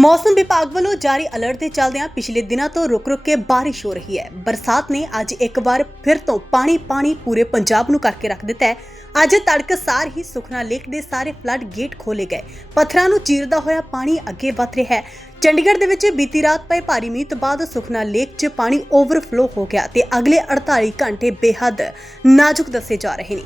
ਮੌਸਮ ਵਿਭਾਗ ਵੱਲੋਂ ਜਾਰੀ ਅਲਰਟ ਦੇ ਚੱਲਦਿਆਂ ਪਿਛਲੇ ਦਿਨਾਂ ਤੋਂ ਰੁਕ-ਰੁਕ ਕੇ ਬਾਰਿਸ਼ ਹੋ ਰਹੀ ਹੈ। ਬਰਸਾਤ ਨੇ ਅੱਜ ਇੱਕ ਵਾਰ ਫਿਰ ਤੋਂ ਪਾਣੀ-ਪਾਣੀ ਪੂਰੇ ਪੰਜਾਬ ਨੂੰ ਕਰਕੇ ਰੱਖ ਦਿੱਤਾ ਹੈ। ਅੱਜ ਤੜਕਸਾਰ ਹੀ ਸੁਖਨਾ ਲੇਕ ਦੇ ਸਾਰੇ ਫਲੱਡ ਗੇਟ ਖੋਲੇ ਗਏ। ਪੱਥਰਾਂ ਨੂੰ ਚੀਰਦਾ ਹੋਇਆ ਪਾਣੀ ਅੱਗੇ ਵਧ ਰਿਹਾ ਹੈ। ਚੰਡੀਗੜ੍ਹ ਦੇ ਵਿੱਚ ਬੀਤੀ ਰਾਤ ਪਏ ਭਾਰੀ ਮੀਂਹ ਤੋਂ ਬਾਅਦ ਸੁਖਨਾ ਲੇਕ 'ਚ ਪਾਣੀ ਓਵਰਫਲੋ ਹੋ ਗਿਆ ਤੇ ਅਗਲੇ 48 ਘੰਟੇ ਬੇਹੱਦ ਨਾਜ਼ੁਕ ਦੱਸੇ ਜਾ ਰਹੇ ਨੇ।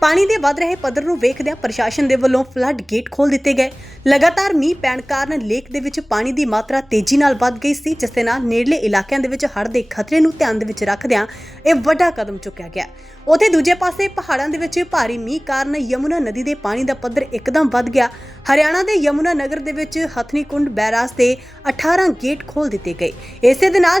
ਪਾਣੀ ਦੇ ਵੱਧ ਰਹੇ ਪੱਧਰ ਨੂੰ ਵੇਖਦਿਆਂ ਪ੍ਰਸ਼ਾਸਨ ਦੇ ਵੱਲੋਂ ਫਲੱਡ ਗੇਟ ਖੋਲ ਦਿੱਤੇ ਗਏ। ਲਗਾਤਾਰ ਮੀਂਹ ਪੈਣ ਕਾਰਨ ਲੇਕ ਦੇ ਵਿੱਚ ਪਾਣੀ ਦੀ ਮਾਤਰਾ ਤੇਜ਼ੀ ਨਾਲ ਵੱਧ ਗਈ ਸੀ, ਜਿਸ ਦੇ ਨਾਲ ਨੇੜਲੇ ਇਲਾਕਿਆਂ ਦੇ ਵਿੱਚ ਹੜ੍ਹ ਦੇ ਖਤਰੇ ਨੂੰ ਧਿਆਨ ਦੇ ਵਿੱਚ ਰੱਖਦਿਆਂ ਇਹ ਵੱਡਾ ਕਦਮ ਚੁੱਕਿਆ ਗਿਆ। ਉਥੇ ਦੂਜੇ ਪਾਸੇ ਪਹਾੜਾਂ ਦੇ ਵਿੱਚ ਭਾਰੀ ਮੀਂਹ ਕਾਰਨ ਯਮੁਨਾ ਨਦੀ ਦੇ ਪਾਣੀ ਦਾ ਪੱਧਰ ਇੱਕਦਮ ਵੱਧ ਗਿਆ। ਹਰਿਆਣਾ ਦੇ ਯਮੁਨਾ ਨਗਰ ਦੇ ਵਿੱਚ ਹਥਨੀਕੁੰਡ ਬੈਰਾਜ ਦੇ 18 ਗੇਟ ਖੋਲ ਦਿੱਤੇ ਗਏ। ਇਸੇ ਦੇ ਨਾਲ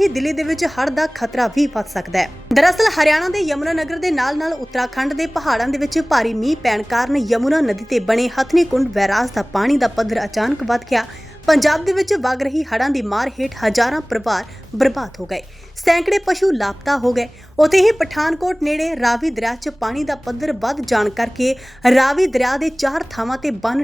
ਹੀ ਦਿੱਲੀ ਦੇ ਵਿੱਚ ਹੜ੍ਹ ਦਾ ਖਤਰਾ ਵੀ ਵੱਧ ਸਕਦਾ ਹੈ। ਦਰਅਸਲ, ਹਰਿਆਣਾ ਦੇ ਯਮੁਨਾ ਨਗਰ ਦੇ ਨਾਲ-ਨਾਲ ਉੱਤਰਾਖੰਡ ਦੇ ਪਹਾੜਾਂ ਦੇ ਵਿੱਚ ਭਾਰੀ ਮੀਂਹ ਪੈਣ ਕਾਰਨ ਯਮੁਨਾ ਨਦੀ ਤੇ ਬਣੇ ਹਥਨੀਕੁੰਡ ਬੈਰਾਜ ਦਾ ਪਾਣੀ ਦਾ ਪੱਧਰ ਅਚਾਨਕ ਵੱਧ ਗਿਆ ਪੰਜਾਬ ਦੇ ਵਿੱਚ ਵਗ ਰਹੀ ਹੜ੍ਹਾਂ ਦੀ ਮਾਰ ਹੇਠ ਹਜ਼ਾਰਾਂ ਪਰਿਵਾਰ ਬਰਬਾਦ ਹੋ ਗਏ। ਸੈਂਕੜੇ ਪਸ਼ੂ ਲਾਪਤਾ ਹੋ ਗਏ। ਉਥੇ ਹੀ ਪਠਾਨਕੋਟ ਨੇੜੇ ਰਾਵੀ ਦਰਿਆ 'ਚ ਪਾਣੀ ਦਾ ਪੱਧਰ ਵੱਧ ਜਾਣ ਕਰਕੇ ਰਾਵੀ ਦਰਿਆ ਦੇ ਚਾਰ ਥਾਵਾਂ ਤੇ ਬੰਨ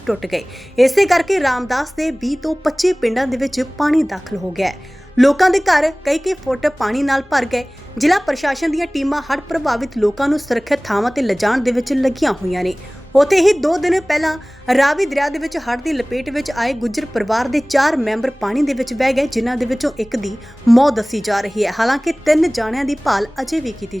ਟੁੱਟ ਗਏ। ਇਸੇ ਕਰਕੇ ਰਾਮਦਾਸ ਦੇ 20 ਤੋਂ 25 ਪਿੰਡਾਂ ਦੇ ਵਿੱਚ ਪਾਣੀ ਦਾਖਲ ਹੋ ਗਿਆ ਹੈ। ਲੋਕਾਂ ਦੇ ਘਰ ਕਈ ਕਈ ਫੁੱਟ ਪਾਣੀ ਨਾਲ ਭਰ ਗਏ। ਜ਼ਿਲ੍ਹਾ ਪ੍ਰਸ਼ਾਸਨ ਦੀਆਂ ਟੀਮਾਂ ਹੜ੍ਹ ਪ੍ਰਭਾਵਿਤ ਲੋਕਾਂ ਨੂੰ ਸੁਰੱਖਿਅਤ ਥਾਵਾਂ ਤੇ ਲਿਜਾਣ ਦੇ ਵਿੱਚ ਲੱਗੀਆਂ ਹੋਈਆਂ ਨੇ। ਉਥੇ ਹੀ 2 ਦਿਨ ਪਹਿਲਾਂ ਰਾਵੀ ਦਰਿਆ ਦੇ ਵਿੱਚ ਹੜ੍ਹ ਦੀ ਲਪੇਟ ਵਿੱਚ ਆਏ ਗੁੱਜਰ ਪਰਿਵਾਰ ਦੇ 4 ਮੈਂਬਰ ਪਾਣੀ ਦੇ ਵਿੱਚ ਬਹਿ ਗਏ, ਜਿਨ੍ਹਾਂ ਦੇ ਵਿੱਚੋਂ ਇੱਕ ਦੀ ਮੌਤ ਦੱਸੀ ਜਾ ਰਹੀ ਹੈ। ਹਾਲਾਂਕਿ ਤਿੰਨ ਜਾਣਿਆਂ ਦੀ ਭਾਲ ਅਜੇ ਵੀ ਕੀਤੀ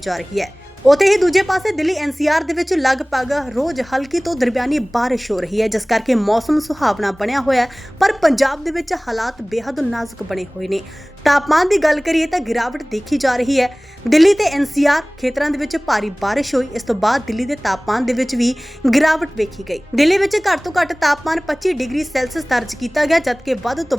ਜਾ ਰਹੀ ਹੈ। ਉਤੇ ਹੀ ਦੂਜੇ ਪਾਸੇ ਦਿੱਲੀ ਐਨਸੀਆਰ ਦੇ ਵਿੱਚ ਲਗਭਗ ਰੋਜ਼ ਹਲਕੀ ਤੋਂ ਦਰਮਿਆਨੀ ਬਾਰਿਸ਼ ਹੋ ਰਹੀ ਹੈ, ਜਿਸ ਕਰਕੇ ਮੌਸਮ ਸੁਹਾਵਣਾ ਬਣਿਆ ਹੋਇਆ ਹੈ, ਪਰ ਪੰਜਾਬ ਦੇ ਵਿੱਚ ਹਾਲਾਤ ਬੇहद ਨਾਜ਼ੁਕ ਬਣੇ ਹੋਏ ਨੇ। ਤਾਪਮਾਨ ਦੀ ਗੱਲ ਕਰੀਏ ਤਾਂ ਗਿਰਾਵਟ ਦੇਖੀ ਜਾ ਰਹੀ ਹੈ। ਦਿੱਲੀ ਤੇ ਐਨਸੀਆਰ ਖੇਤਰਾਂ ਦੇ ਵਿੱਚ ਭਾਰੀ ਬਾਰਿਸ਼ ਹੋਈ, ਇਸ ਤੋਂ ਬਾਅਦ ਦਿੱਲੀ ਦੇ ਤਾਪਮਾਨ ਦੇ ਵਿੱਚ ਵੀ ਗਿਰਾਵਟ ਵੇਖੀ ਗਈ। ਦਿੱਲੀ ਵਿੱਚ ਘੱਟ ਤੋਂ ਘੱਟ ਤਾਪਮਾਨ 25 ਡਿਗਰੀ ਸੈਲਸੀਅਸ ਦਰਜ ਕੀਤਾ ਗਿਆ, ਜਦਕਿ ਵੱਧ ਤੋਂ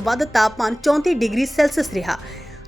ਵੱਧ ਤਾਪਮਾਨ 34 ਡਿਗਰੀ ਸੈਲਸੀਅਸ ਰਿਹਾ।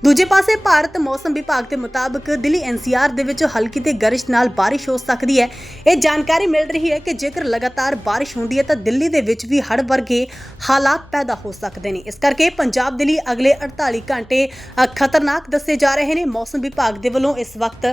ਦੂਜੇ ਪਾਸੇ ਭਾਰਤ ਮੌਸਮ ਵਿਭਾਗ ਦੇ ਮੁਤਾਬਕ ਦਿੱਲੀ ਐਨਸੀਆਰ ਦੇ ਵਿੱਚ ਹਲਕੀ ਤੇ ਗਰਜ ਨਾਲ ਬਾਰਿਸ਼ ਹੋ ਸਕਦੀ ਹੈ। ਇਹ ਜਾਣਕਾਰੀ ਮਿਲ ਰਹੀ ਹੈ ਕਿ ਜੇਕਰ ਲਗਾਤਾਰ ਬਾਰਿਸ਼ ਹੁੰਦੀ ਹੈ ਤਾਂ ਦਿੱਲੀ ਦੇ ਵਿੱਚ ਵੀ ਹੜ੍ਹ ਵਰਗੇ ਹਾਲਾਤ ਪੈਦਾ ਹੋ ਸਕਦੇ ਨੇ। ਇਸ ਕਰਕੇ ਪੰਜਾਬ ਦੇ ਲਈ ਅਗਲੇ 48 ਘੰਟੇ ਖਤਰਨਾਕ ਦੱਸੇ ਜਾ ਰਹੇ ਨੇ। ਮੌਸਮ ਵਿਭਾਗ ਦੇ ਵੱਲੋਂ ਇਸ ਵਕਤ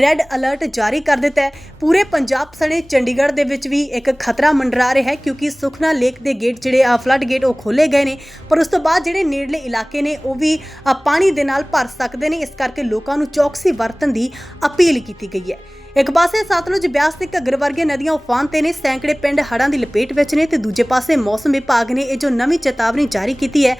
ਰੈੱਡ ਅਲਰਟ ਜਾਰੀ ਕਰ ਦਿੱਤਾ ਹੈ। ਪੂਰੇ ਪੰਜਾਬ ਸਣੇ ਚੰਡੀਗੜ੍ਹ ਦੇ ਵਿੱਚ ਵੀ ਇੱਕ ਖਤਰਾ ਮੰਡਰਾ ਰਿਹਾ ਹੈ ਕਿਉਂਕਿ ਸੁਖਨਾ ਲੇਕ ਦੇ ਗੇਟ ਜਿਹੜੇ ਫਲੱਡ ਗੇਟ ਉਹ ਖੋਲੇ ਗਏ ਨੇ। ਪਰ ਉਸ ਤੋਂ ਬਾਅਦ ਜਿਹੜੇ ਨੇੜਲੇ ਇਲਾਕੇ ਨੇ ਉਹ ਵੀ ਪਾਣੀ ਦੇ ਨਾਲ ਭਰ ਸਕਦੇ ਨੇ, ਇਸ ਕਰਕੇ ਲੋਕਾਂ ਨੂੰ ਚੌਕਸੀ ਵਰਤਣ ਦੀ ਅਪੀਲ ਕੀਤੀ ਗਈ ਹੈ। ਇੱਕ ਪਾਸੇ ਸਤਲੁਜ ਬਿਆਸ ਤੇ ਘੱਗਰ ਵਰਗੇ ਨਦੀਆਂ ਉਫਾਨ ਤੇ ਨੇ, ਸੈਂਕੜੇ ਪਿੰਡ ਹੜ੍ਹਾਂ ਦੀ ਲਪੇਟ ਵਿੱਚ ਨੇ ਤੇ ਦੂਜੇ ਪਾਸੇ ਮੌਸਮ ਵਿਭਾਗ ਨੇ ਇਹ ਜੋ ਨਵੀਂ ਚੇਤਾਵਨੀ ਜਾਰੀ ਕੀਤੀ ਹੈ,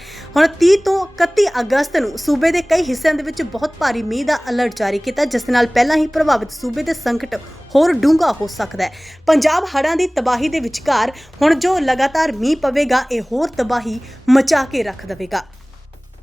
ਹੁਣ 30 ਤੋਂ 31 ਅਗਸਤ ਨੂੰ ਸੂਬੇ ਦੇ ਕਈ ਹਿੱਸਿਆਂ ਦੇ ਵਿੱਚ ਬਹੁਤ ਭਾਰੀ ਮੀਂਹ ਦਾ ਅਲਰਟ ਜਾਰੀ ਕੀਤਾ, ਜਿਸ ਨਾਲ ਪਹਿਲਾਂ ਹੀ ਪ੍ਰਭਾਵਿਤ ਸੂਬੇ ਦੇ ਸੰਕਟ ਹੋਰ ਡੂੰਘਾ ਹੋ ਸਕਦਾ ਹੈ। ਪੰਜਾਬ ਹੜ੍ਹਾਂ ਦੀ ਤਬਾਹੀ ਦੇ ਵਿਚਕਾਰ ਹੁਣ ਜੋ ਲਗਾਤਾਰ ਮੀਂਹ ਪਵੇਗਾ, ਇਹ ਹੋਰ ਤਬਾਹੀ ਮਚਾ ਕੇ ਰੱਖ ਦੇਵੇਗਾ।